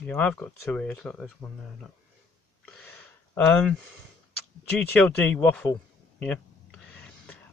Yeah, I've got two ears. Look, there's one there. Look. Um, GTLD waffle. Yeah,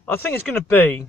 I think it's going to be.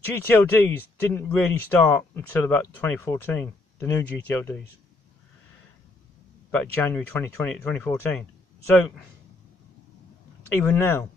GTLDs didn't really start until about 2014. The new GTLDs, about January 2020 2014. So even now,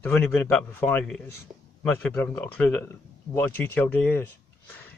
they've only been about for five years. Most people haven't got a clue that what a GTLD is.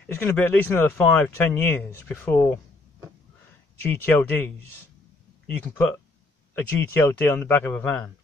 It's going to be at least another five, ten years before GTLDs, you can put a GTLD on the back of a van,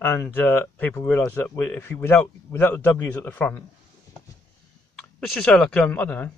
and uh, people realise that if you, without without the W's at the front, let's just say like um I don't know,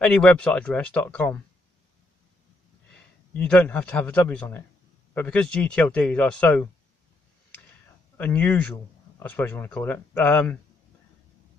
any website address .com, you don't have to have the W's on it, but because GTLDs are so unusual, I suppose you want to call it, um,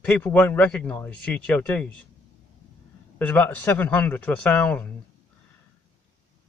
people won't recognise GTLDs. There's about 700 to 1,000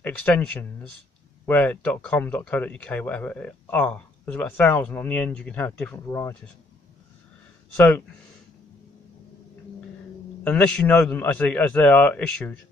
extensions where .com, .co.uk, whatever are. There's about a thousand on the end. You can have different varieties. So, unless you know them as they as they are issued,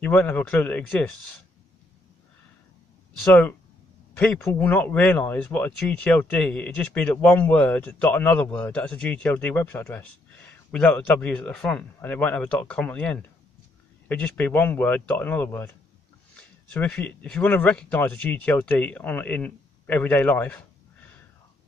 you won't have a clue that it exists. So, people will not realise what a GTLD. It'd just be that one word dot another word. That's a GTLD website address, without the W's at the front, and it won't have a .com at the end. It'd just be one word dot another word. So if you if you want to recognise a GTLD on in everyday life,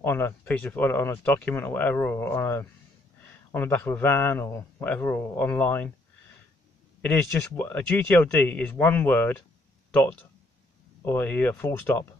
on a piece of on, on a document or whatever, or on a on the back of a van or whatever, or online, it is just a GTLD is one word dot or a full stop,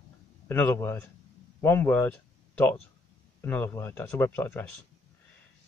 another word, one word dot another word. That's a website address.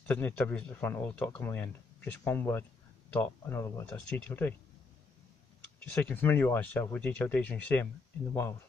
Doesn't need W's at the front or dot com on the end. Just one word dot another word. That's GTLD just so you can familiarise yourself with GTLDs when you see them in the wild.